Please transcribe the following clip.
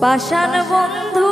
পাষাণ বন্ধু